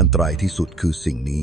อันตรายที่สุดคือสิ่งนี้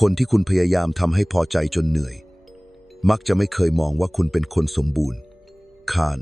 คนที่คุณพยายามทำให้พอใจจนเหนื่อย มักจะไม่เคยมองว่าคุณเป็นคนสมบูรณ์ คาน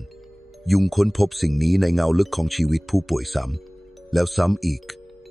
ยุงค้นพบสิ่งนี้ในเงาลึกของชีวิตผู้ป่วยซ้ำแล้วซ้ำอีก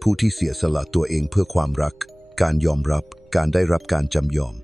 ผู้ที่เสียสละตัวเองเพื่อความรัก การยอมรับ การได้รับการจำยอม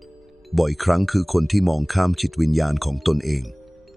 บ่อยครั้งคือคนที่มองข้ามจิตวิญญาณของตนเอง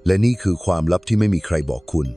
และนี่คือความลับที่ไม่มีใครบอกคุณ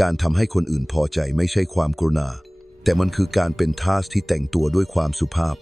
การทำให้คนอื่นพอใจไม่ใช่ความกรุณา แต่มันคือการเป็นทาสที่แต่งตัวด้วยความสุภาพ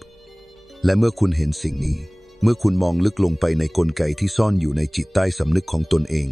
และเมื่อคุณเห็นสิ่งนี้ เมื่อคุณมองลึกลงไปในกลไกที่ซ่อนอยู่ในจิตใต้สำนึกของตนเอง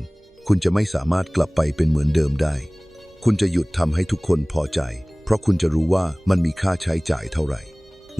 คุณจะไม่สามารถกลับไปเป็นเหมือนเดิมได้ คุณจะหยุดทำให้ทุกคนพอใจ เพราะคุณจะรู้ว่ามันมีค่าใช้จ่ายเท่าไหร่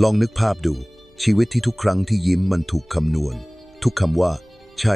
ลองนึกภาพดู ชีวิตที่ทุกครั้งที่ยิ้มมันถูกคำนวณ ทุกคำว่า ใช่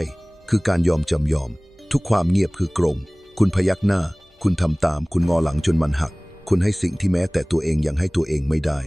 คือการยอมจำยอม ทุกความเงียบคือกรง คุณพยักหน้า คุณทำตาม คุณงอหลังจนมันหัก คุณให้สิ่งที่แม้แต่ตัวเองยังให้ตัวเองไม่ได้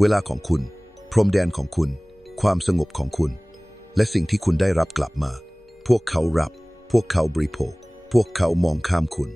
เวลาของคุณ พรมแดนของคุณ ความสงบของคุณ และสิ่งที่คุณได้รับกลับมา พวกเขารับ พวกเขาบริโภค พวกเขามองข้ามคุณ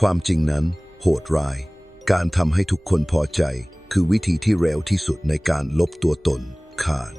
ความจริงนั้น โหดร้าย การทำให้ทุกคนพอใจ คือวิธีที่เร็วที่สุดในการลบตัวตนขาน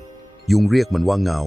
ยุงเรียกมันว่าเงา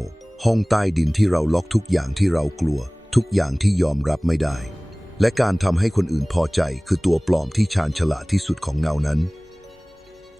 ห้องใต้ดินที่เราล็อกทุกอย่างที่เรากลัว ทุกอย่างที่ยอมรับไม่ได้ และการทำให้คนอื่นพอใจคือตัวปลอมที่ชาญฉลาดที่สุดของเงานั้น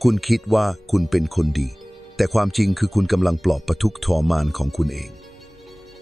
คุณคิดว่าคุณเป็นคนดี แต่ความจริงคือคุณกำลังปลอบประทุกทรมานของคุณเอง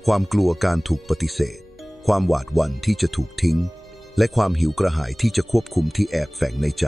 ความกลัวการถูกปฏิเสธ ความหวาดหวั่นที่จะถูกทิ้ง และความหิวกระหายที่จะควบคุมที่แอบแฝงในใจ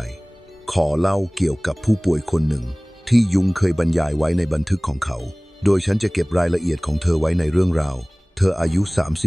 ขอเล่าเกี่ยวกับผู้ป่วยคนหนึ่ง ที่ยุงเคยบรรยายไว้ในบันทึกของเขา โดยฉันจะเก็บรายละเอียดของเธอไว้ในเรื่องราว เธออายุ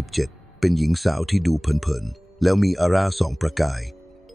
37 เป็นหญิงสาวที่ดูเพลินๆ แล้วมีอาราสองประกาย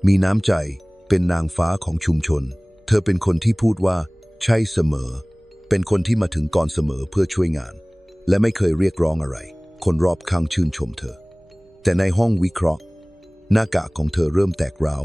มีน้ำใจเป็นนางฟ้าของชุมชน เธอเป็นคนที่พูดว่า ใช่เสมอ เป็นคนที่มาถึงก่อนเสมอเพื่อช่วยงาน และไม่เคยเรียกร้องอะไร คนรอบข้างชื่นชมเธอ แต่ในห้องวิเคราะห์ หน้ากากของเธอเริ่มแตกร้าว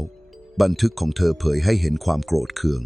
บันทึกของเธอเผยให้เห็นความโกรธเคือง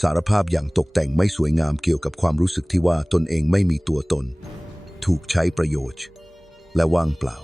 สารภาพอย่างตกแต่งไม่สวยงามเกี่ยวกับความรู้สึกที่ว่าตนเองไม่มีตัวตน ถูกใช้ประโยชน์ และว่างเปล่า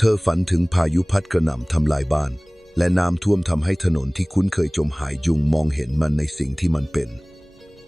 เธอฝันถึงพายุพัดกระหน่ำทำลายบ้าน และน้ำท่วมทำให้ถนนที่คุ้นเคยจมหายยุงมองเห็นมันในสิ่งที่มันเป็น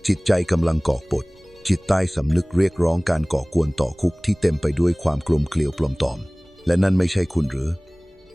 จิตใจกำลังก่อกดจิตใต้สำนึกเรียกร้องการก่อกวนต่อคุกที่เต็มไปด้วยความกลมเกลียวปลอมตอม และนั่นไม่ใช่คุณหรือ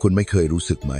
คุณไม่เคยรู้สึกไหม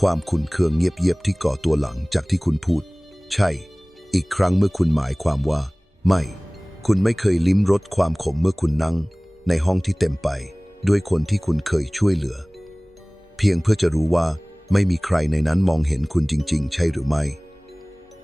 ความขุนเคืองเงียบๆที่ก่อตัวหลังจากที่คุณพูด ใช่ อีกครั้งเมื่อคุณหมายความว่า ไม่ คุณไม่เคยลิ้มรสความขมเมื่อคุณนั่ง ในห้องที่เต็มไป ด้วยคนที่คุณเคยช่วยเหลือ เพียงเพื่อจะรู้ว่าไม่มีใครในนั้นมองเห็นคุณจริง ๆ ใช่หรือไม่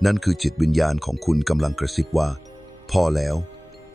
นั่นคือจิตวิญญาณของคุณกำลังกระซิบว่า พอแล้ว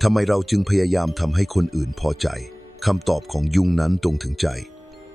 ทำไมเราจึงพยายามทำให้คนอื่นพอใจคำตอบของยุงนั้นตรงถึงใจ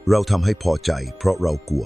เราทำให้พอใจ เพราะเรากลัว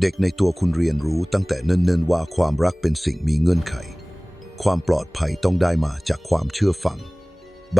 เด็กในตัวคุณเรียนรู้ตั้งแต่เนิ่นๆว่าความรักเป็นสิ่งมีเงื่อนไข ความปลอดภัยต้องได้มาจากความเชื่อฟัง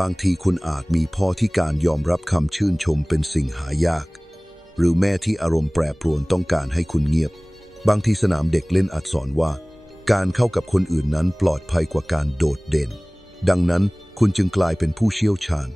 บางทีคุณอาจมีพ่อที่การยอมรับคำชื่นชมเป็นสิ่งหายาก หรือแม่ที่อารมณ์แปรปรวนต้องการให้คุณเงียบ บางทีสนามเด็กเล่นอาจสอนว่า การเข้ากับคนอื่นนั้นปลอดภัยกว่าการโดดเด่น ดังนั้นคุณจึงกลายเป็นผู้เชี่ยวชาญ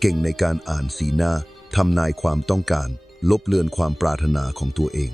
เก่งในการอ่านสีหน้าทำนายความต้องการ ลบเลือนความปรารถนาของตัวเอง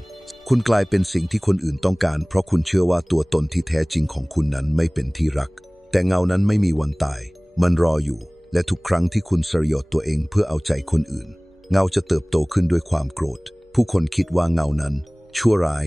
คุณกลายเป็นสิ่งที่คนอื่นต้องการ เพราะคุณเชื่อว่าตัวตนที่แท้จริงของคุณนั้นไม่เป็นที่รัก แต่เงานั้นไม่มีวันตาย มันรออยู่ และทุกครั้งที่คุณสรยศตัวเองเพื่อเอาใจคนอื่น เงาจะเติบโตขึ้นด้วยความโกรธ ผู้คนคิดว่าเงานั้น ชั่วร้าย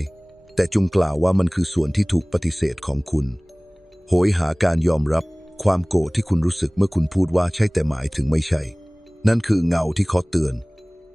แต่จงกล่าวว่ามันคือส่วนที่ถูกปฏิเสธของคุณ โหยหาการยอมรับความโกรธที่คุณรู้สึกเมื่อคุณพูดว่าใช่แต่หมายถึงไม่ใช่ นั่นคือเงาที่เขาเตือน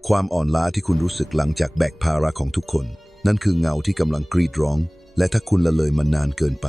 ความอ่อนล้าที่คุณรู้สึกหลังจากแบกภาระของทุกคน นั่นคือเงาที่กำลังกรีดร้อง และถ้าคุณละเลยมันนานเกินไป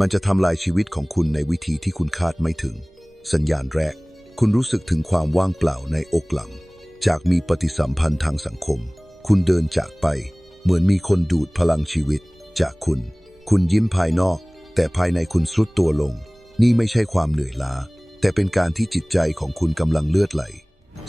มันจะทำลายชีวิตของคุณในวิธีที่คุณคาดไม่ถึง สัญญาณแรก คุณรู้สึกถึงความว่างเปล่าในอกหลัง จากมีปฏิสัมพันธ์ทางสังคม คุณเดินจากไป เหมือนมีคนดูดพลังชีวิต จากคุณ คุณยิ้มภายนอก แต่ภายในคุณทรุดตัวลง นี่ไม่ใช่ความเหนื่อยล้า แต่เป็นการที่จิตใจของคุณกำลังเลือดไหล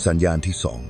สัญญาณที่สอง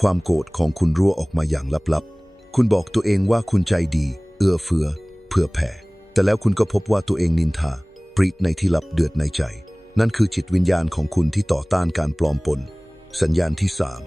ความโกรธของคุณรั่วออกมาอย่างลับๆ คุณบอกตัวเองว่าคุณใจดี เอื้อเฟื้อ เผื่อแผ่ แต่แล้วคุณก็พบว่าตัวเองนินทา ปริในที่ลับเดือดในใจ นั่นคือจิตวิญญาณของคุณที่ต่อต้านการปลอมปน สัญญาณที่สาม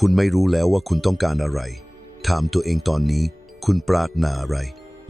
คุณไม่รู้แล้วว่าคุณต้องการอะไร ถามตัวเองตอนนี้ คุณปรารถนาอะไร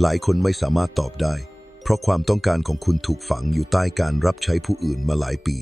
หลายคนไม่สามารถตอบได้เพเพราะความต้องการของคุณถูกฝังอยู่ใต้การรับใช้ผู้อื่นมาหลายปี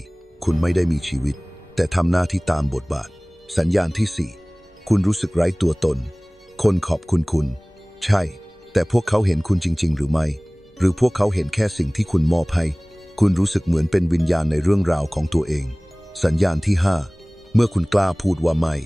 คุณไม่ได้มีชีวิต แต่ทำหน้าที่ตามบทบาท สัญญาณที่สี่คุณรู้สึกไร้ตัวตน คนขอบคุณคุณ ใช่ แต่พวกเขาเห็นคุณจริง ๆ หรือไม่ หรือพวกเขาเห็นแค่สิ่งที่คุณมอบให้ คุณรู้สึกเหมือนเป็นวิญญาณในเรื่องราวของตัวเอง สัญญาณที่ห้าเมื่อคุณกล้าพูดว่าไม่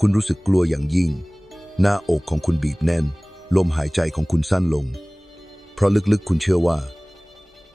คุณรู้สึกกลัวอย่างยิ่ง หน้าอกของคุณบีบแน่น ลมหายใจของคุณสั้นลง เพราะลึกๆคุณเชื่อว่า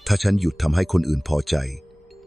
ถ้าฉันหยุดทำให้คนอื่นพอใจ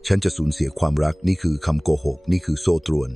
ฉันจะสูญเสียความรักนี่คือคำโกหก นี่คือโซ่ตรวน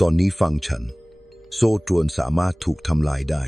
ตอนนี้ฟังฉัน โซ่ตรวนสามารถถูกทำลายได้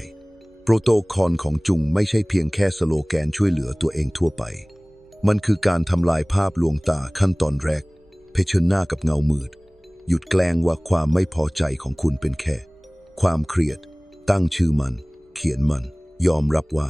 โปรโตคอลของจุงไม่ใช่เพียงแค่สโลแกนช่วยเหลือตัวเองทั่วไป มันคือการทำลายภาพลวงตาขั้นตอนแรก เผชิญหน้ากับเงามืด หยุดแกล้งว่าความไม่พอใจของคุณเป็นแค่ ความเครียด ตั้งชื่อมัน เขียนมัน ยอมรับว่า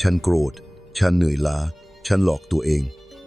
ฉันโกรธ ฉันเหนื่อยล้า ฉันหลอกตัวเอง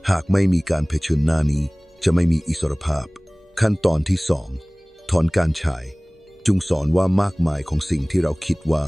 หากไม่มีการเผชิญหน้านี้ จะไม่มีอิสรภาพ ขั้นตอนที่สองถอนการฉาย จุงสอนว่ามากมายของสิ่งที่เราคิดว่า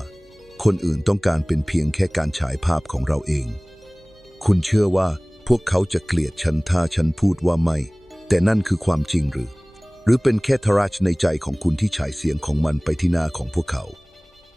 คนอื่นต้องการเป็นเพียงแค่การฉายภาพของเราเอง คุณเชื่อว่า พวกเขาจะเกลียดฉันถ้าฉันพูดว่าไม่ แต่นั่นคือความจริงหรือ หรือเป็นแค่ทราชในใจของคุณที่ฉายเสียงของมันไปที่หน้าของพวกเขา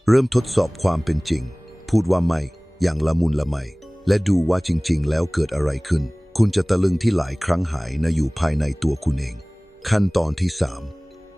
เริ่มทดสอบความเป็นจริง พูดว่าไม่ อย่างละมุนละไม และดูว่าจริง ๆ แล้วเกิดอะไรขึ้น คุณจะตะลึงที่หลายครั้งหายนะอยู่ภายในตัวคุณเอง ขั้นตอนที่สาม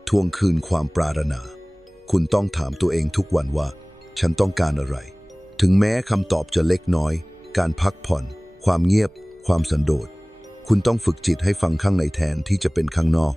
ทวงคืนความปรารถนา คุณต้องถามตัวเองทุกวันว่า ฉันต้องการอะไร ถึงแม้คำตอบจะเล็กน้อย การพักผ่อน ความเงียบ ความสันโดษ คุณต้องฝึกจิตให้ฟังข้างในแทนที่จะเป็นข้างนอก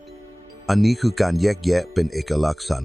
อันนี้คือการแยกแยะเป็นเอกลักษณ์สัน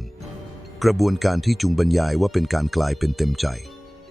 กระบวนการที่จุงบรรยายว่าเป็นการกลายเป็นเต็มใจ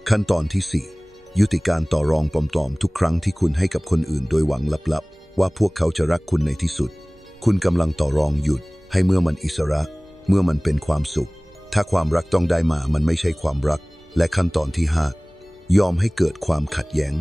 ขั้นตอนที่ 4 ยุติการต่อรองปลอมๆ ทุกครั้งที่คุณให้กับคนอื่นโดยหวังลับๆ ว่าพวกเขาจะรักคุณในที่สุด คุณกำลังต่อรองหยุด ให้เมื่อมันอิสระ เมื่อมันเป็นความสุข ถ้าความรักต้องได้มามันไม่ใช่ความรัก และขั้นตอนที่ 5 ยอมให้เกิดความขัดแย้ง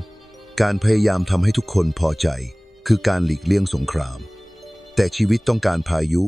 การพยายามทำให้ทุกคนพอใจ คือการหลีกเลี่ยงสงคราม แต่ชีวิตต้องการพายุ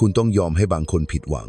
คุณต้องยอมให้บางคนผิดหวัง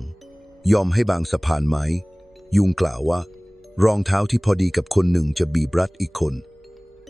ยอมให้บางสะพานไม้ ยุงกล่าวว่า รองเท้าที่พอดีกับคนหนึ่งจะบีบรัดอีกคน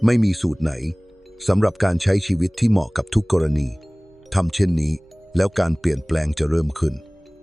ไม่มีสูตรไหนสำหรับการใช้ชีวิตที่เหมาะกับทุกกรณีทำเช่นนี้ แล้วการเปลี่ยนแปลงจะเริ่มขึ้น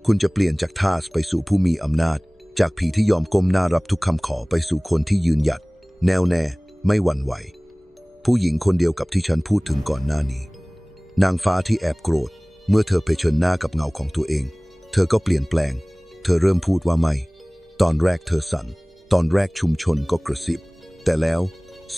คุณจะเปลี่ยนจากทาสไปสู่ผู้มีอำนาจ จากผีที่ยอมก้มหน้ารับทุกคำขอไปสู่คนที่ยืนหยัด แน่วแน่ ไม่หวั่นไหว ผู้หญิงคนเดียวกับที่ฉันพูดถึงก่อนหน้านี้ นางฟ้าที่แอบโกรธ เมื่อเธอเผชิญหน้ากับเงาของตัวเอง เธอก็เปลี่ยนแปลง เธอเริ่มพูดว่าไม่ ตอนแรกเธอสั่น ตอนแรกชุมชนก็กระซิบ แต่แล้ว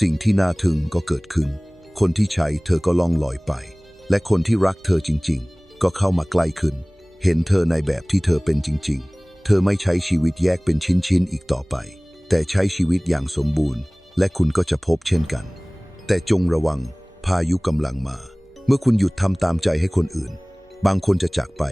สิ่งที่น่าทึ่งก็เกิดขึ้น คนที่ใช้เธอก็ล่องลอยไป และคนที่รักเธอจริง ๆ ก็เข้ามาใกล้ขึ้น เห็นเธอในแบบที่เธอเป็นจริง ๆ เธอไม่ใช้ชีวิตแยกเป็นชิ้นๆอีกต่อไป แต่ใช้ชีวิตอย่างสมบูรณ์ และคุณก็จะพบเช่นกัน แต่จงระวังพายุกำลังมา เมื่อคุณหยุดทำตามใจให้คนอื่น บางคนจะจากไป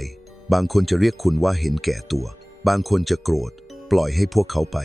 บางคนจะเรียกคุณว่าเห็นแก่ตัว บางคนจะโกรธ ปล่อยให้พวกเขาไป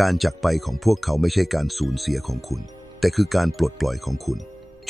การจากไปของพวกเขาไม่ใช่การสูญเสียของคุณ แต่คือการปลดปล่อยของคุณ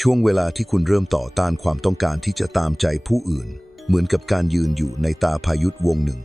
ช่วงเวลาที่คุณเริ่มต่อต้านความต้องการที่จะตามใจผู้อื่น เหมือนกับการยืนอยู่ในตาพายุวงหนึ่ง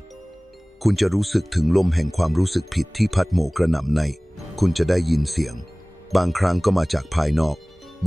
คุณจะรู้สึกถึงลมแห่งความรู้สึกผิดที่พัดโหมกระหน่ำใน คุณจะได้ยินเสียง บางครั้งก็มาจากภายนอก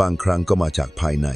บางครั้งก็มาจากภายใน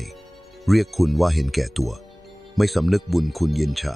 เรียกคุณว่าเห็นแก่ตัว ไม่สำนึกบุญคุณเย็นชา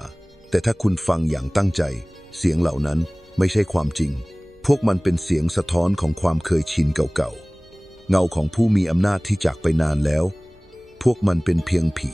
แต่ถ้าคุณฟังอย่างตั้งใจ เสียงเหล่านั้นไม่ใช่ความจริง พวกมันเป็นเสียงสะท้อนของความเคยชินเก่าๆ เงาของผู้มีอำนาจที่จากไปนานแล้ว พวกมันเป็นเพียงผี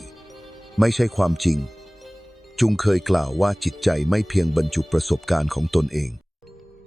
ไม่ใช่ความจริง จุงเคยกล่าวว่าจิตใจไม่เพียงบรรจุประสบการณ์ของตนเอง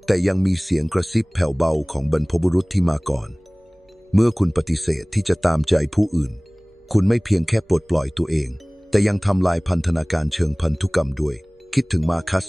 แต่ยังมีเสียงกระซิบแผ่วเบาของบรรพบุรุษที่มาก่อน เมื่อคุณปฏิเสธที่จะตามใจผู้อื่น คุณไม่เพียงแค่ปลดปล่อยตัวเอง แต่ยังทำลายพันธนาการเชิงพันธุกรรมด้วย คิดถึงมาคัส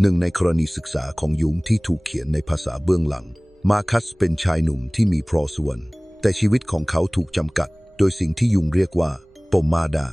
หนึ่งในกรณีศึกษาของยุงที่ถูกเขียนในภาษาเบื้องหลัง มาคัสเป็นชายหนุ่มที่มีพรส่วน แต่ชีวิตของเขาถูกจำกัด โดยสิ่งที่ยุงเรียกว่าปมมาดา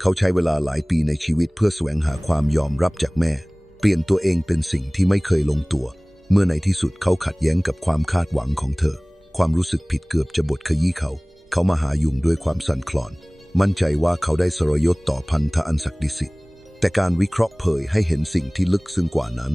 เขาใช้เวลาหลายปีในชีวิตเพื่อแสวงหาความยอมรับจากแม่ เปลี่ยนตัวเองเป็นสิ่งที่ไม่เคยลงตัว เมื่อในที่สุดเขาขัดแย้งกับความคาดหวังของเธอ ความรู้สึกผิดเกือบจะบดขยี้เขา เขามาหายุงด้วยความสั่นคลอน มั่นใจว่าเขาได้สรยศต่อพันธะอันศักดิ์สิทธิ์ แต่การวิเคราะห์เผยให้เห็นสิ่งที่ลึกซึ้งกว่านั้น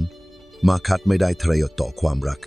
มาคัดไม่ได้ทรยศต่อความรัก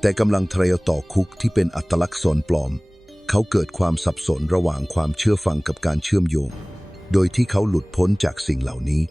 แต่กำลังทรยศต่อคุกที่เป็นอัตลักษณ์สนปลอม เขาเกิดความสับสนระหว่างความเชื่อฟังกับการเชื่อมโยง โดยที่เขาหลุดพ้นจากสิ่งเหล่านี้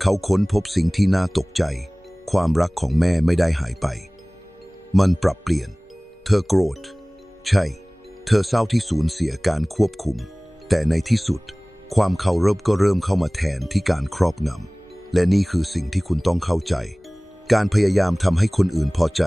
เขาค้นพบสิ่งที่น่าตกใจ ความรักของแม่ไม่ได้หายไป มันปรับเปลี่ยน เธอโกรธ ใช่ เธอเศร้าที่สูญเสียการควบคุม แต่ในที่สุด ความเคารพก็เริ่มเข้ามาแทนที่การครอบงำและนี่คือสิ่งที่คุณต้องเข้าใจ การพยายามทำให้คนอื่นพอใจ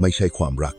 ไม่ใช่ความรัก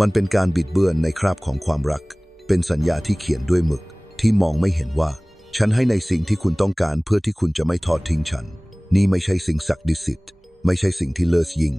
มันเป็นการบิดเบือนในคราบของความรัก เป็นสัญญาที่เขียนด้วยหมึก ที่มองไม่เห็นว่า ฉันให้ในสิ่งที่คุณต้องการเพื่อที่คุณจะไม่ทอดทิ้งฉัน นี่ไม่ใช่สิ่งศักดิ์สิทธิ์ ไม่ใช่สิ่งที่เลิศยิ่ง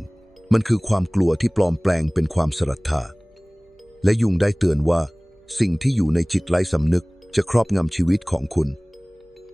มันคือความกลัวที่ปลอมแปลงเป็นความศรัทธา และยุงได้เตือนว่า สิ่งที่อยู่ในจิตไร้สำนึกจะครอบงำชีวิตของคุณ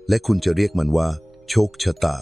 และคุณจะเรียกมันว่า โชคชะตา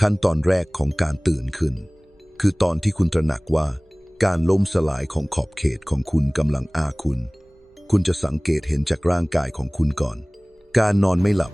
ขั้นตอนแรกของการตื่นขึ้น คือตอนที่คุณตระหนักว่า การล้มสลายของขอบเขตของคุณกำลังอาคุณ คุณจะสังเกตเห็นจากร่างกายของคุณก่อน การนอนไม่หลับ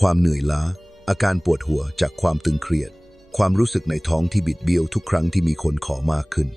ความเหนื่อยล้า อาการปวดหัวจากความตึงเครียด ความรู้สึกในท้องที่บิดเบี้ยวทุกครั้งที่มีคนขอมากขึ้น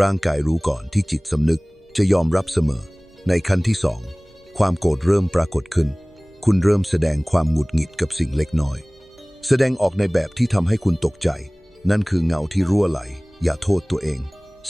ร่างกายรู้ก่อนที่จิตสำนึก จะยอมรับเสมอ ในขั้นที่สองความโกรธเริ่มปรากฏขึ้น คุณเริ่มแสดงความหงุดหงิดกับสิ่งเล็กน้อย แสดงออกในแบบที่ทำให้คุณตกใจ นั่นคือเงาที่รั่วไหล อย่าโทษตัวเอง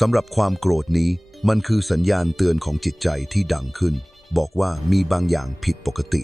สำหรับความโกรธนี้ มันคือสัญญาณเตือนของจิตใจที่ดังขึ้น บอกว่ามีบางอย่างผิดปกติ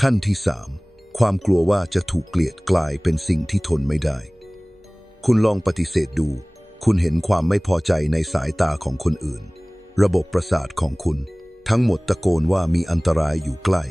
ขั้นที่สามความกลัวว่าจะถูกเกลียดกลายเป็นสิ่งที่ทนไม่ได้ คุณลองปฏิเสธดู คุณเห็นความไม่พอใจในสายตาของคนอื่น ระบบประสาทของคุณ ทั้งหมดตะโกนว่ามีอันตรายอยู่ใกล้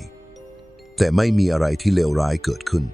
แต่ไม่มีอะไรที่เลวร้ายเกิดขึ้น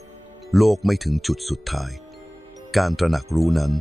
โลกไม่ถึงจุดสุดท้าย การตระหนักรู้นั้น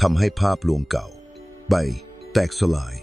ทำให้ภาพลวงเก่า ใบ แตกสลาย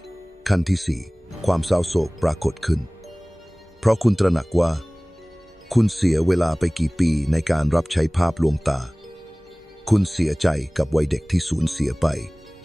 ขั้นที่สี่ความเศร้าโศกปรากฏขึ้น เพราะคุณตระหนักว่า คุณเสียเวลาไปกี่ปีในการรับใช้ภาพลวงตา คุณเสียใจกับวัยเด็กที่สูญเสียไป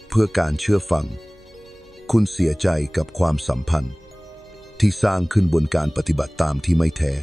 เพื่อการเชื่อฟัง คุณเสียใจกับความสัมพันธ์ ที่สร้างขึ้นบนการปฏิบัติตามที่ไม่แท้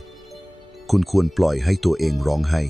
คุณควรปล่อยให้ตัวเองร้องไห้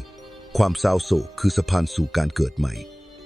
ความเศร้าโศกคือสะพานสู่การเกิดใหม่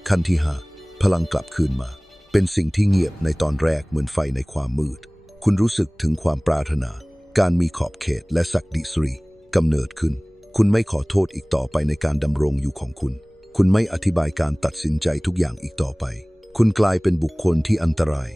ขั้นที่หาพลังกลับคืนมา เป็นสิ่งที่เงียบในตอนแรกเหมือนไฟในความมืด คุณรู้สึกถึงความปรารถนา การมีขอบเขตและศักดิสรีกำเนิดขึ้น คุณไม่ขอโทษอีกต่อไปในการดำรงอยู่ของคุณ คุณไม่อธิบายการตัดสินใจทุกอย่างอีกต่อไป คุณกลายเป็นบุคคลที่อันตราย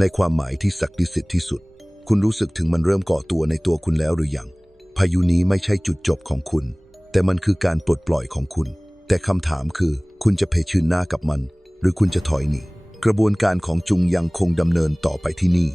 ในความหมายที่ศักดิสิทธิ์ที่สุด คุณรู้สึกถึงมันเริ่มก่อตัวในตัวคุณแล้วหรือยัง พายุนี้ไม่ใช่จุดจบของคุณ แต่มันคือการปลดปล่อยของคุณ แต่คำถามคือ คุณจะเผชิญหน้ากับมัน หรือคุณจะถอยหนี กระบวนการของจุงยังคงดำเนินต่อไปที่นี่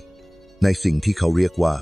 ในสิ่งที่เขาเรียกว่า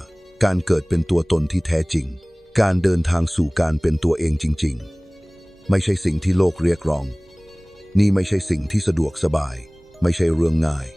การเกิดเป็นตัวตนที่แท้จริง การเดินทางสู่การเป็นตัวเองจริง ๆ ไม่ใช่สิ่งที่โลกเรียกร้อง นี่ไม่ใช่สิ่งที่สะดวกสบาย ไม่ใช่เรื่องง่าย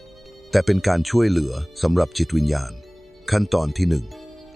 แต่เป็นการช่วยเหลือสำหรับจิตวิญญาณ ขั้นตอนที่หนึ่ง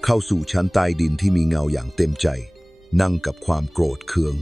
เข้าสู่ชั้นใต้ดินที่มีเงาอย่างเต็มใจ นั่งกับความโกรธเคือง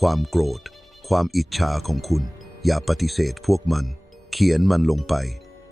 ความโกรธ ความอิจฉาของคุณ อย่าปฏิเสธพวกมัน เขียนมันลงไป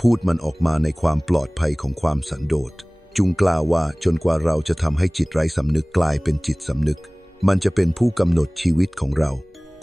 พูดมันออกมาในความปลอดภัยของความสันโดษจุงกล่าวว่าจนกว่าเราจะทำให้จิตไร้สำนึกกลายเป็นจิตสำนึก มันจะเป็นผู้กำหนดชีวิตของเรา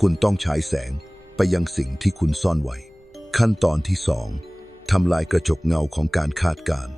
คุณต้องฉายแสงไปยังสิ่งที่คุณซ่อนไว้ ขั้นตอนที่สอง ทำลายกระจกเงาของการคาดการณ์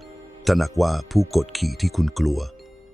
ตระหนักว่าผู้กดขี่ที่คุณกลัว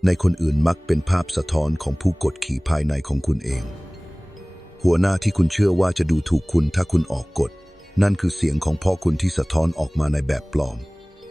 ในคนอื่นมักเป็นภาพสะท้อนของผู้กดขี่ภายในของคุณเอง หัวหน้าที่คุณเชื่อว่าจะดูถูกคุณถ้าคุณออกกฎ นั่นคือเสียงของพ่อคุณที่สะท้อนออกมาในแบบปลอม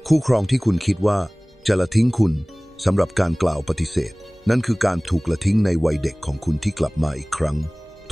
คู่ครองที่คุณคิดว่าจะละทิ้งคุณสำหรับการกล่าวปฏิเสธ นั่นคือการถูกละทิ้งในวัยเด็กของคุณที่กลับมาอีกครั้ง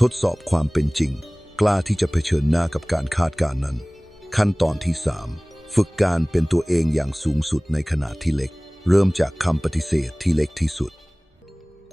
ทดสอบความเป็นจริง กล้าที่จะเผชิญหน้ากับการคาดการณ์นั้น ขั้นตอนที่สามฝึกการเป็นตัวเองอย่างสูงสุดในขนาดที่เล็ก เริ่มจากคำปฏิเสธที่เล็กที่สุด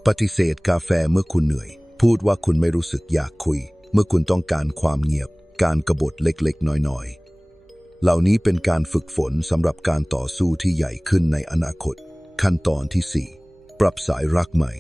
ปฏิเสธกาแฟเมื่อคุณเหนื่อย พูดว่าคุณไม่รู้สึกอยากคุย เมื่อคุณต้องการความเงียบ การกรบฏเล็กๆ น้อยๆ เหล่านี้เป็นการฝึกฝนสำหรับการต่อสู้ที่ใหญ่ขึ้นในอนาคต ขั้นตอนที่ 4 ปรับสายรักใหม่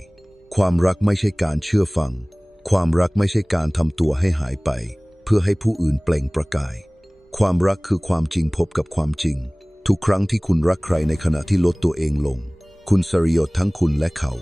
ความรักไม่ใช่การเชื่อฟัง ความรักไม่ใช่การทำตัวให้หายไป เพื่อให้ผู้อื่นเปล่งประกาย ความรักคือความจริงพบกับความจริง ทุกครั้งที่คุณรักใครในขณะที่ลดตัวเองลง คุณสริยศทั้งคุณและเขา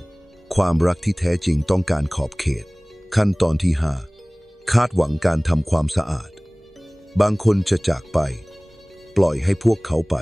ความรักที่แท้จริงต้องการขอบเขต ขั้นตอนที่ 5 คาดหวังการทำความสะอาด บางคนจะจากไป ปล่อยให้พวกเขาไป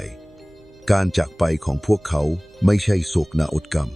การจากไปของพวกเขาไม่ใช่โศกนาอดกรรม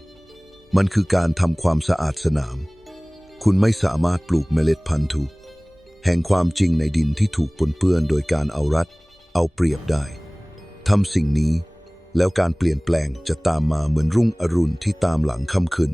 มันคือการทำความสะอาดสนาม คุณไม่สามารถปลูกเมล็ดพันธุ์ถูก แห่งความจริงในดินที่ถูกปนเปื้อนโดยการเอารัด เอาเปรียบได้ทำสิ่งนี้ แล้วการเปลี่ยนแปลงจะตามมาเหมือนรุ่งอรุณที่ตามหลังค่ำคืน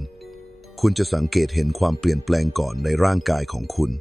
คุณจะสังเกตเห็นความเปลี่ยนแปลงก่อนในร่างกายของคุณ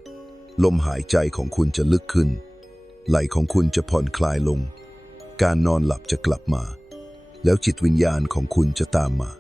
ลมหายใจของคุณจะลึกขึ้น ไหลของคุณจะผ่อนคลายลง การนอนหลับจะกลับมา แล้วจิตวิญญาณของคุณจะตามมา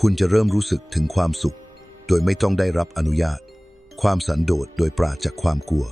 คุณจะเริ่มรู้สึกถึงความสุข โดยไม่ต้องได้รับอนุญาต ความสันโดษโดยปราศจากความกลัว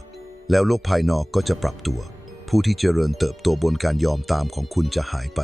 แล้วโลกภายนอกก็จะปรับตัว ผู้ที่เจริญเติบโตบนการยอมตามของคุณจะหายไป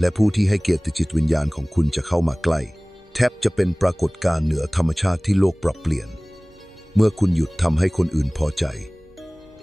และผู้ที่ให้เกียรติจิตวิญญาณของคุณจะเข้ามาใกล้ แทบจะเป็นปรากฏการณ์เหนือธรรมชาติที่โลกปรับเปลี่ยน เมื่อคุณหยุดทำให้คนอื่นพอใจ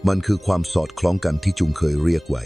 มันคือความสอดคล้องกันที่จุงเคยเรียกไว้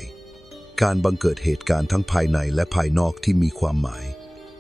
การบังเกิดเหตุการณ์ทั้งภายในและภายนอกที่มีความหมาย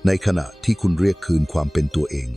ในขณะที่คุณเรียกคืนความเป็นตัวเอง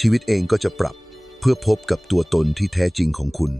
ชีวิตเองก็จะปรับเพื่อพบกับตัวตนที่แท้จริงของคุณ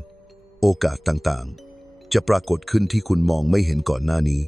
โอกาสต่างๆ จะปรากฏขึ้นที่คุณมองไม่เห็นก่อนหน้านี้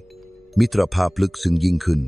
มิตรภาพลึกซึ้งยิ่งขึ้น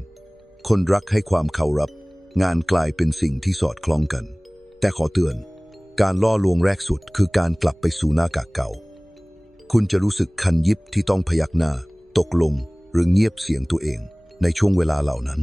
คนรักให้ความเคารพงานกลายเป็นสิ่งที่สอดคล้องกัน แต่ขอเตือน การล่อลวงแรกสุดคือการกลับไปสู่หน้ากากเก่า คุณจะรู้สึกคันยิบที่ต้องพยักหน้า ตกลงหรือเงียบเสียงตัวเอง ในช่วงเวลาเหล่านั้น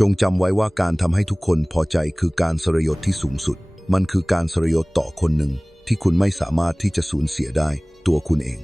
จงจำไว้ว่าการทำให้ทุกคนพอใจคือการสรยศที่สูงสุด มันคือการสรยศต่อคนหนึ่ง ที่คุณไม่สามารถที่จะสูญเสียได้ ตัวคุณเอง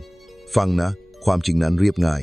ฟังนะ ความจริงนั้นเรียบง่าย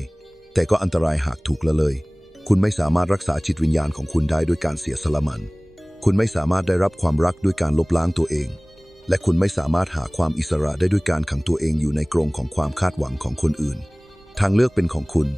แต่ก็อันตรายหากถูกละเลย คุณไม่สามารถรักษาจิตวิญญาณของคุณได้ด้วยการเสียสละมัน คุณไม่สามารถได้รับความรักด้วยการลบล้างตัวเอง และคุณไม่สามารถหาความอิสระได้ด้วยการขังตัวเองอยู่ในกรงของความคาดหวังของคนอื่น ทางเลือกเป็นของคุณ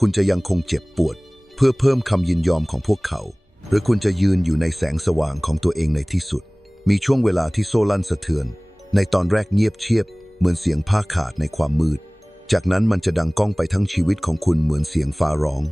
คุณจะยังคงเจ็บปวด เพื่อเพิ่มคำยินยอมของพวกเขา หรือคุณจะยืนอยู่ในแสงสว่างของตัวเองในที่สุด มีช่วงเวลาที่โซ่ลั่นสะเทือน ในตอนแรกเงียบเชียบ เหมือนเสียงผ้าขาดในความมืด จากนั้นมันจะดังก้องไปทั้งชีวิตของคุณเหมือนเสียงฟ้าร้อง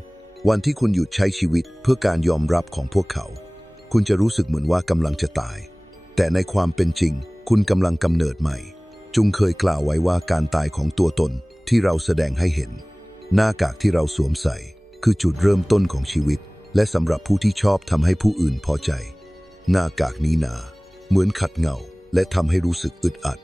วันที่คุณหยุดใช้ชีวิตเพื่อการยอมรับของพวกเขา คุณจะรู้สึกเหมือนว่ากำลังจะตาย แต่ในความเป็นจริง คุณกำลังกำเนิดใหม่ จุงเคยกล่าวไว้ว่าการตายของตัวตนที่เราแสดงให้เห็น หน้ากากที่เราสวมใส่ คือจุดเริ่มต้นของชีวิต และสำหรับผู้ที่ชอบทำให้ผู้อื่นพอใจ หน้ากากนี้นา เหมือนขัดเงา และทำให้รู้สึกอึดอัด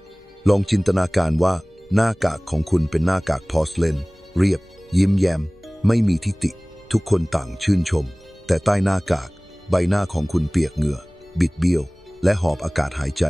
ลองจินตนาการว่า หน้ากากของคุณเป็นหน้ากากพอสเลน เรียบ ยิ้มแย้ม ไม่มีทิติ ทุกคนต่างชื่นชม แต่ใต้หน้ากาก ใบหน้าของคุณเปียกเหงื่อ บิดเบี้ยว และหอบอากาศหายใจ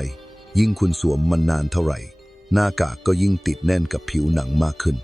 ยิ่งคุณสวมมันนานเท่าไหร่ หน้ากากก็ยิ่งติดแน่นกับผิวหนังมากขึ้น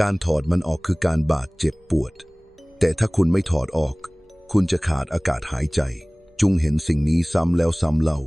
การถอดมันออกคือการบาดเจ็บปวด แต่ถ้าคุณไม่ถอดออก คุณจะขาดอากาศหายใจ จุงเห็นสิ่งนี้ซ้ำแล้วซ้ำเล่า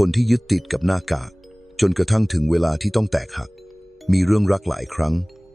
คนที่ยึดติดกับหน้ากาก จนกระทั่งถึงเวลาที่ต้องแตกหัก มีเรื่องรักหลายครั้ง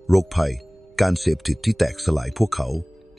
โรคภัย การเสพติดที่แตกสลายพวกเขา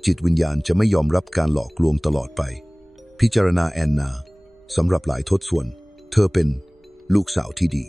จิตวิญญาณจะไม่ยอมรับการหลอกลวงตลอดไป พิจารณาแอนนาสำหรับหลายทศส่วน เธอเป็นลูกสาวที่ดี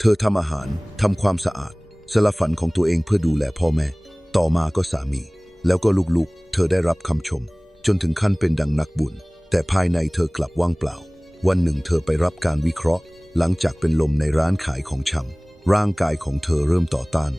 เธอทำอาหารทำความสะอาดสละฝันของตัวเองเพื่อดูแลพ่อแม่ ต่อมาก็สามี แล้วก็ลูกๆ เธอได้รับคำชม จนถึงขั้นเป็นดังนักบุญ แต่ภายในเธอกลับว่างเปล่า วันหนึ่งเธอไปรับการวิเคราะห์ หลังจากเป็นลมในร้านขายของชำร่างกายของเธอเริ่มต่อต้าน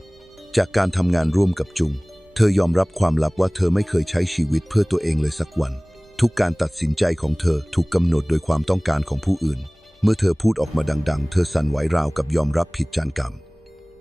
จากการทำงานร่วมกับจุง เธอยอมรับความลับว่าเธอไม่เคยใช้ชีวิตเพื่อตัวเองเลยสักวัน ทุกการตัดสินใจของเธอถูกกำหนดโดยความต้องการของผู้อื่น เมื่อเธอพูดออกมาดัง ๆ เธอสั่นไหวราวกับยอมรับผิดจานกรรม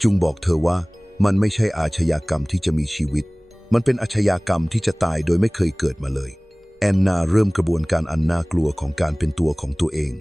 จุงบอกเธอว่ามันไม่ใช่อาชญากรรมที่จะมีชีวิต มันเป็นอาชญากรรมที่จะตายโดยไม่เคยเกิดมาเลย แอนนาเริ่มกระบวนการอันน่ากลัวของการเป็นตัวของตัวเอง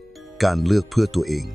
การเลือกเพื่อตัวเอง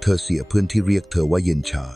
เธอเสียเพื่อนที่เรียกเธอว่าเย็นชา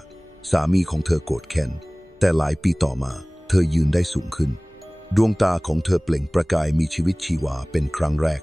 สามีของเธอโกรธแค้น แต่หลายปีต่อมา เธอยืนได้สูงขึ้น ดวงตาของเธอเปล่งประกายมีชีวิตชีวาเป็นครั้งแรก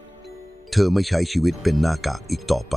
เธอไม่ใช้ชีวิตเป็นหน้ากากอีกต่อไป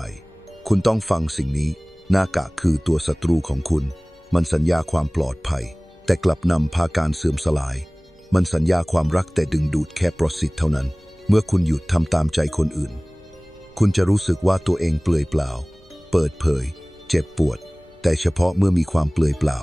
คุณต้องฟังสิ่งนี้ หน้ากากคือตัวศัตรูของคุณ มันสัญญาความปลอดภัย แต่กลับนำพาการเสื่อมสลาย มันสัญญาความรักแต่ดึงดูดแค่ประสิทธิ์เท่านั้น เมื่อคุณหยุดทำตามใจคนอื่น คุณจะรู้สึกว่าตัวเองเปลือยเปล่า เปิดเผย เจ็บปวด แต่เฉพาะเมื่อมีความเปลือยเปล่า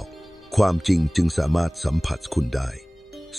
ความจริงจึงสามารถสัมผัสคุณได้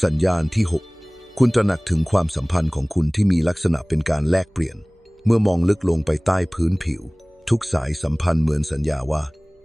สัญญาณที่ 6 คุณตระหนักถึงความสัมพันธ์ของคุณที่มีลักษณะเป็นการแลกเปลี่ยน เมื่อมองลึกลงไปใต้พื้นผิว ทุกสายสัมพันธ์เหมือนสัญญาว่า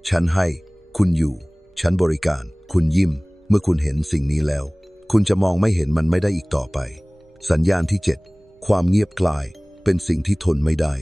ฉันให้ คุณอยู่ ฉันบริการ คุณยิ้ม เมื่อคุณเห็นสิ่งนี้แล้ว คุณจะมองไม่เห็นมันไม่ได้อีกต่อไป สัญญาณที่ 7 ความเงียบกลายเป็นสิ่งที่ทนไม่ได้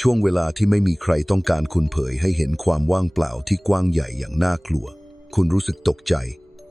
ช่วงเวลาที่ไม่มีใครต้องการคุณเผยให้เห็นความว่างเปล่าที่กว้างใหญ่อย่างน่ากลัว คุณรู้สึกตกใจ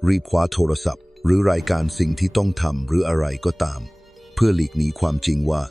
รีบคว้าโทรศัพท์ หรือรายการสิ่งที่ต้องทำหรืออะไรก็ตาม เพื่อหลีกหนีความจริงว่า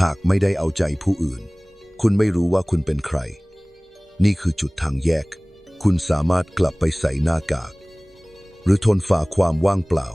หากไม่ได้เอาใจผู้อื่น คุณไม่รู้ว่าคุณเป็นใคร นี่คือจุดทางแยก คุณสามารถกลับไปใส่หน้ากาก หรือทนฝ่าความว่างเปล่า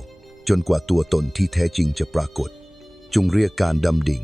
จนกว่าตัวตนที่แท้จริงจะปรากฏ จงเรียกการดำดิ่ง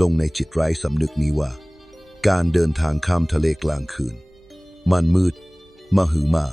ลงในจิตไร้สำนึกนี้ว่า การเดินทางข้ามทะเลกลางคืน มันมืดมหือมา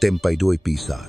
เต็มไปด้วยปีศาจ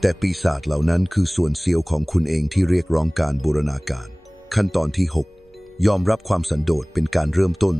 แต่ปีศาจเหล่านั้นคือส่วนเสี้ยวของคุณเองที่เรียกร้องการบูรณาการ ขั้นตอนที่ 6 ยอมรับความสันโดษเป็นการเริ่มต้น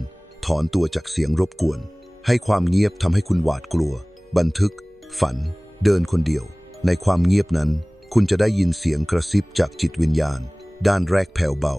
ถอนตัวจากเสียงรบกวน ให้ความเงียบทำให้คุณหวาดกลัว บันทึก ฝัน เดินคนเดียว ในความเงียบนั้น คุณจะได้ยินเสียงกระซิบจากจิตวิญญาณ ด้านแรกแผ่วเบา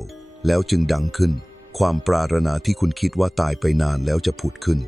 แล้วจึงดังขึ้น ความปรารถนาที่คุณคิดว่าตายไปนานแล้วจะผุดขึ้น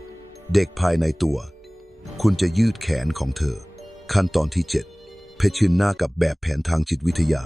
เด็กภายในตัว คุณจะยืดแขนของเธอ ขั้นตอนที่ 7เผชิญหน้ากับแบบแผนทางจิตวิทยา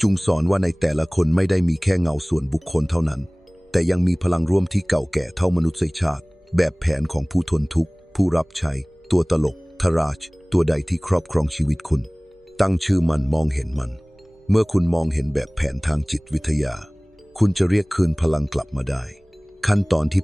จุงสอนว่าในแต่ละคนไม่ได้มีแค่เงาส่วนบุคคลเท่านั้น แต่ยังมีพลังร่วมที่เก่าแก่เท่ามนุษยชาติ แบบแผนของผู้ทนทุกข์ ผู้รับใช้ ตัวตลกทราช ตัวใดที่ครอบครองชีวิตคุณ ตั้งชื่อมันมองเห็นมัน เมื่อคุณมองเห็นแบบแผนทางจิตวิทยา คุณจะเรียกคืนพลังกลับมาได้ ขั้นตอนที่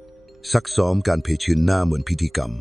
8 ซักซ้อมการเผชิญหน้าเหมือนพิธีกรรม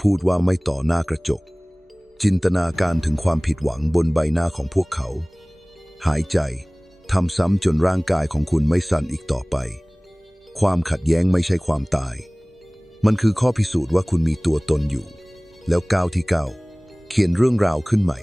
พูดว่าไม่ต่อหน้ากระจก จินตนาการถึงความผิดหวังบนใบหน้าของพวกเขา หายใจทำซ้ำจนร่างกายของคุณไม่สั่นอีกต่อไป ความขัดแย้งไม่ใช่ความตาย มันคือข้อพิสูจน์ว่าคุณมีตัวตนอยู่ แล้วก้าวที่เก้าเขียนเรื่องราวขึ้นใหม่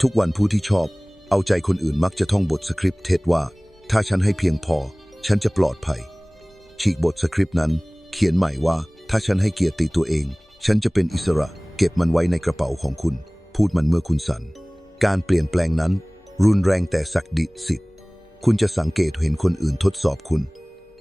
ทุกวันผู้ที่ชอบ เอาใจคนอื่นมักจะท่องบทสคริปต์เท็จว่า ถ้าฉันให้เพียงพอ ฉันจะปลอดภัย ฉีกบทสคริปต์นั้น เขียนใหม่ว่า ถ้าฉันให้เกียรติตัวเอง ฉันจะเป็นอิสระ เก็บมันไว้ในกระเป๋าของคุณ พูดมันเมื่อคุณสันการเปลี่ยนแปลงนั้น รุนแรงแต่ศักดิสิทธิ์ คุณจะสังเกตเห็นคนอื่นทดสอบคุณ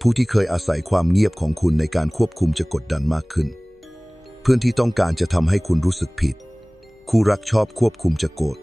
ผู้ที่เคยอาศัยความเงียบของคุณในการควบคุมจะกดดันมากขึ้น เพื่อนที่ต้องการจะทำให้คุณรู้สึกผิด คู่รักชอบควบคุมจะโกรธ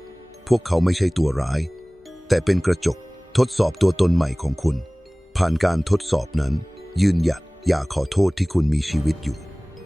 พวกเขาไม่ใช่ตัวร้าย แต่เป็นกระจกทดสอบตัวตนใหม่ของคุณ ผ่านการทดสอบนั้น ยืนหยัดอย่าขอโทษที่คุณมีชีวิตอยู่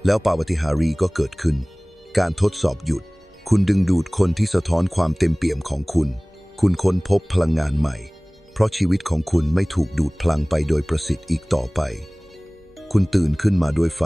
แล้วปาฏิหารีก็เกิดขึ้น การทดสอบหยุด คุณดึงดูดคนที่สะท้อนความเต็มเปี่ยมของคุณ คุณค้นพบพลังงานใหม่ เพราะชีวิตของคุณไม่ถูกดูดพลังไปโดยประสิทธิ์อีกต่อไป คุณตื่นขึ้นมาด้วยไฟ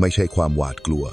ไม่ใช่ความหวาดกลัว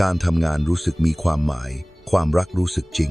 การทำงานรู้สึกมีความหมาย ความรักรู้สึกจริง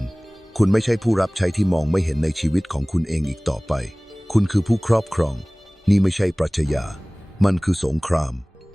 คุณไม่ใช่ผู้รับใช้ที่มองไม่เห็นในชีวิตของคุณเองอีกต่อไป คุณคือผู้ครอบครอง นี่ไม่ใช่ปรัชญา มันคือสงคราม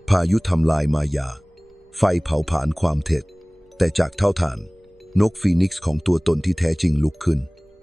พายุทำลายมายา ไฟเผาผลาญความเท็จ แต่จากเท่าฐาน นกฟีนิกซ์ของตัวตนที่แท้จริงลุกขึ้น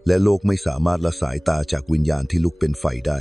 และโลกไม่สามารถละสายตาจากวิญญาณที่ลุกเป็นไฟได้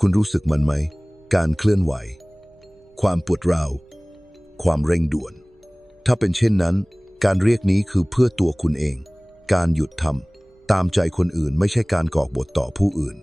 คุณรู้สึกมันไหม การเคลื่อนไหว ความปวดร้าว ความเร่งด่วน ถ้าเป็นเช่นนั้น การเรียกนี้คือเพื่อตัวคุณเอง การหยุดทำตามใจคนอื่นไม่ใช่การกอกบทต่อผู้อื่น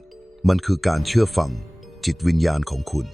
มันคือการเชื่อฟัง จิตวิญญาณของคุณ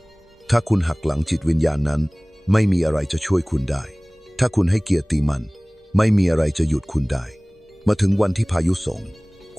ถ้าคุณหักหลังจิตวิญญาณนั้น ไม่มีอะไรจะช่วยคุณได้ ถ้าคุณให้เกียรติมัน ไม่มีอะไรจะหยุดคุณได้ มาถึงวันที่พายุส่ง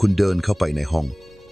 คุณเดินเข้าไปในห้อง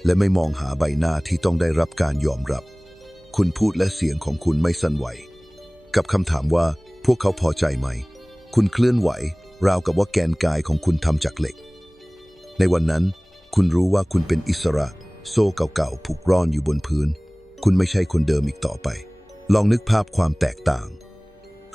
และไม่มองหาใบหน้าที่ต้องได้รับการยอมรับ คุณพูดและเสียงของคุณไม่สั่นไหว กับคำถามว่าพวกเขาพอใจไหม คุณเคลื่อนไหว ราวกับว่าแกนกายของคุณทำจากเหล็ก ในวันนั้น คุณรู้ว่าคุณเป็นอิสระ โซ่เก่าๆผูกร่อนอยู่บนพื้น คุณไม่ใช่คนเดิมอีกต่อไป ลองนึกภาพความแตกต่าง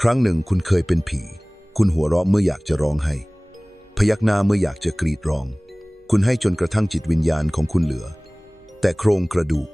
ครั้งหนึ่งคุณเคยเป็นผี คุณหัวเราะเมื่ออยากจะร้องไห้ พยักหน้าเมื่ออยากจะกรีดร้อง คุณให้จนกระทั่งจิตวิญญาณของคุณเหลือ แต่โครงกระดูก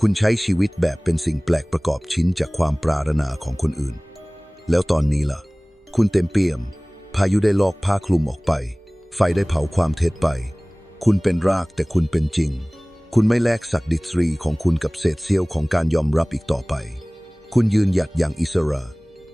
คุณใช้ชีวิตแบบเป็นสิ่งแปลกประกอบชิ้นจากความปรารถนาของคนอื่น แล้วตอนนี้ล่ะ คุณเต็มเปี่ยม พายุได้ลอกผ้าคลุมออกไป ไฟได้เผาความเท็จไป คุณเป็นรากแต่คุณเป็นจริง คุณไม่แลกศักดิตรีของคุณกับเศษเสี้ยวของการยอมรับอีกต่อไป คุณยืนหยัดอย่างอิสระ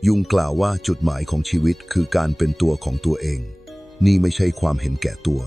ยุงกล่าวว่าจุดหมายของชีวิตคือการเป็นตัวของตัวเอง นี่ไม่ใช่ความเห็นแก่ตัว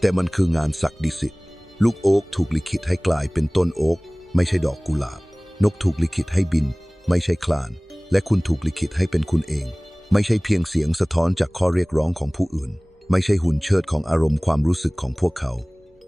แต่มันคืองานศักดิสิทธิ์ ลูกโอ๊กถูกลิขิตให้กลายเป็นต้นโอ๊กไม่ใช่ดอกกุหลาบ นกถูกลิขิตให้บิน ไม่ใช่คลาน และคุณถูกลิขิตให้เป็นคุณเอง ไม่ใช่เพียงเสียงสะท้อนจากข้อเรียกร้องของผู้อื่น ไม่ใช่หุ่นเชิดของอารมณ์ความรู้สึกของพวกเขา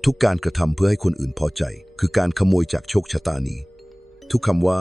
ทุกการกระทำเพื่อให้คนอื่นพอใจ คือการขโมยจากโชคชะตานี้ ทุกคำว่า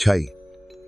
ใช่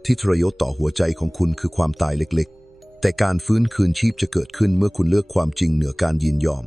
ที่ทรยศต่อหัวใจของคุณคือความตายเล็กๆ แต่การฟื้นคืนชีพจะเกิดขึ้นเมื่อคุณเลือกความจริงเหนือการยินยอม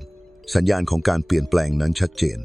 สัญญาณของการเปลี่ยนแปลงนั้นชัดเจน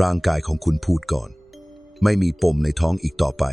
ร่างกายของคุณพูดก่อน ไม่มีปมในท้องอีกต่อไป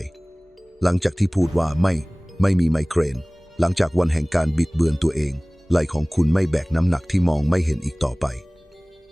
หลังจากที่พูดว่าไม่ ไม่มีไมเกรน หลังจากวันแห่งการบิดเบือนตัวเอง ไหล่ของคุณไม่แบกน้ำหนักที่มองไม่เห็นอีกต่อไป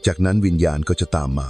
จากนั้นวิญญาณก็จะตามมา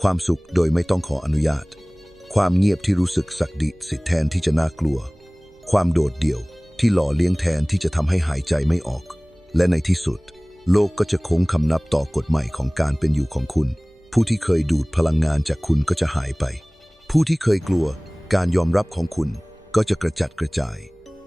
ความสุขโดยไม่ต้องขออนุญาต ความเงียบที่รู้สึกศักดิสิทธิ์แทนที่จะน่ากลัว ความโดดเดี่ยวที่หล่อเลี้ยงแทนที่จะทำให้หายใจไม่ออก และในที่สุด โลกก็จะคงคำนับต่อกฎใหม่ของการเป็นอยู่ของคุณ ผู้ที่เคยดูดพลังงานจากคุณก็จะหายไป ผู้ที่เคยกลัวการยอมรับของคุณก็จะกระจัดกระจาย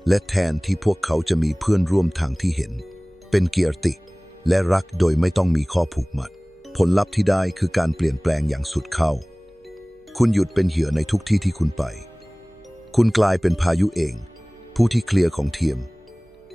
และแทนที่พวกเขาจะมีเพื่อนร่วมทางที่เห็น เป็นเกียรติ และรักโดยไม่ต้องมีข้อผูกมัด ผลลัพธ์ที่ได้คือการเปลี่ยนแปลงอย่างสุดเข้า คุณหยุดเป็นเหยื่อในทุกที่ที่คุณไป คุณกลายเป็นพายุเอง ผู้ที่เคลียร์ของเทียม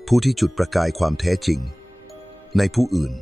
ผู้ที่จุดประกายความแท้จริง ในผู้อื่น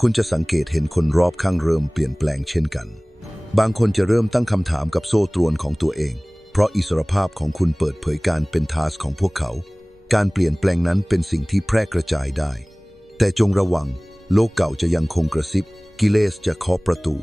คุณจะสังเกตเห็นคนรอบข้างเริ่มเปลี่ยนแปลงเช่นกัน บางคนจะเริ่มตั้งคำถามกับโซ่ตรวนของตัวเอง เพราะอิสรภาพของคุณเปิดเผยการเป็นทาสของพวกเขาการเปลี่ยนแปลงนั้นเป็นสิ่งที่แพร่กระจายได้ แต่จงระวัง โลกเก่าจะยังคงกระซิบ กิเลสจะเคาะประตู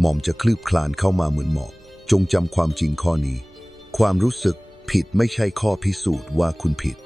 หม่อมจะคลืบคลานเข้ามาเหมือนหมอกจงจำความจริงข้อนี้ ความรู้สึกผิดไม่ใช่ข้อพิสูจน์ว่าคุณผิด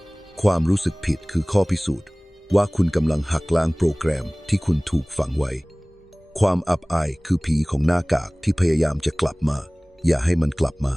ความรู้สึกผิดคือข้อพิสูจน์ ว่าคุณกำลังหักล้างโปรแกรมที่คุณถูกฝังไว้ ความอับอายคือผีของหน้ากากที่พยายามจะกลับมา อย่าให้มันกลับมา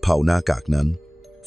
เผาหน้ากากนั้น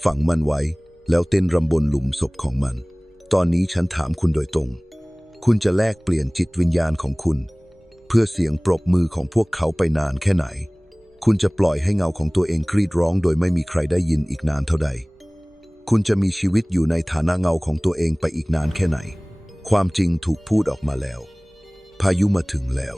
ฝังมันไว้ แล้วเต้นรำบนหลุมศพของมัน ตอนนี้ฉันถามคุณโดยตรง คุณจะแลกเปลี่ยนจิตวิญญาณของคุณ เพื่อเสียงปรบมือของพวกเขาไปนานแค่ไหน คุณจะปล่อยให้เงาของตัวเองกรีดร้อง โดยไม่มีใครได้ยินอีกนานเท่าใด คุณจะมีชีวิตอยู่ในฐานะเงาของตัวเองไปอีกนานแค่ไหน ความจริงถูกพูดออกมาแล้ว พายุมาถึงแล้ว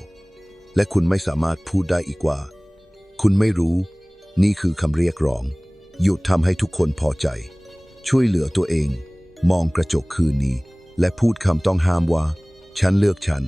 และคุณไม่สามารถพูดได้อีกว่า คุณไม่รู้ นี่คือคำเรียกร้อง หยุดทำให้ทุกคนพอใจ ช่วยเหลือตัวเอง มองกระจกคืนนี้ และพูดคำต้องห้ามว่า ฉันเลือกฉัน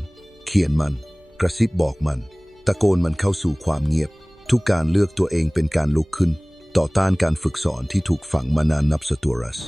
เขียนมัน กระซิบบอกมัน ตะโกนมันเข้าสู่ความเงียบ ทุกการเลือกตัวเองเป็นการลุกขึ้น ต่อต้านการฝึกสอนที่ถูกฝังมานานนับศตวรรษ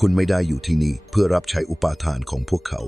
คุณไม่ได้อยู่ที่นี่เพื่อรับใช้อุปาทานของพวกเขา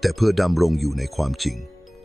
แต่เพื่อดำรงอยู่ในความจริง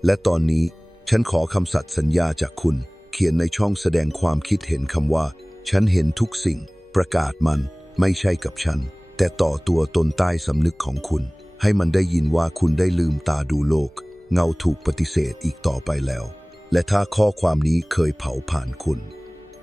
และตอนนี้ฉันขอคำสัตย์สัญญาจากคุณ เขียนในช่องแสดงความคิดเห็นคำว่า ฉันเห็นทุกสิ่ง ประกาศมัน ไม่ใช่กับฉัน แต่ต่อตัวตนใต้สำนึกของคุณ ให้มันได้ยินว่าคุณได้ลืมตาดูโลก เงาถูกปฏิเสธอีกต่อไปแล้ว และถ้าข้อความนี้เคยเผาผ่านคุณ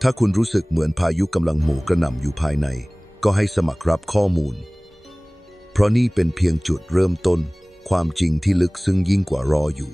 ถ้าคุณรู้สึกเหมือนพายุกำลังหมู่กระหน่ำอยู่ภายใน ก็ให้สมัครรับข้อมูล เพราะนี่เป็นเพียงจุดเริ่มต้น ความจริงที่ลึกซึ้งยิ่งกว่ารออยู่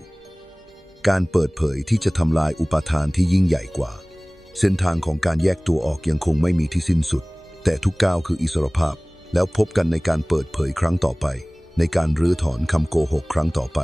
การเปิดเผยที่จะทำลายอุปทานที่ยิ่งใหญ่กว่า เส้นทางของการแยกตัวออกยังคงไม่มีที่สิ้นสุด แต่ทุกก้าวคืออิสรภาพ แล้วพบกันในการเปิดเผยครั้งต่อไป ในการรื้อถอนคำโกหกครั้งต่อไป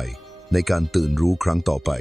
ในการตื่นรู้ครั้งต่อไป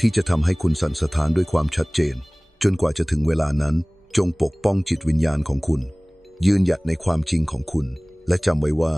ที่จะทำให้คุณสันสะท้านด้วยความชัดเจน จนกว่าจะถึงเวลานั้น จงปกป้องจิตวิญญาณของคุณ ยืนหยัดในความจริงของคุณ และจำไว้ว่า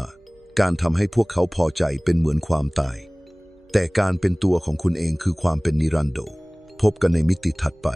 การทำให้พวกเขาพอใจเป็นเหมือนความตาย แต่การเป็นตัวของคุณเองคือความเป็นนิรันดร์พบกันในมิติถัดไป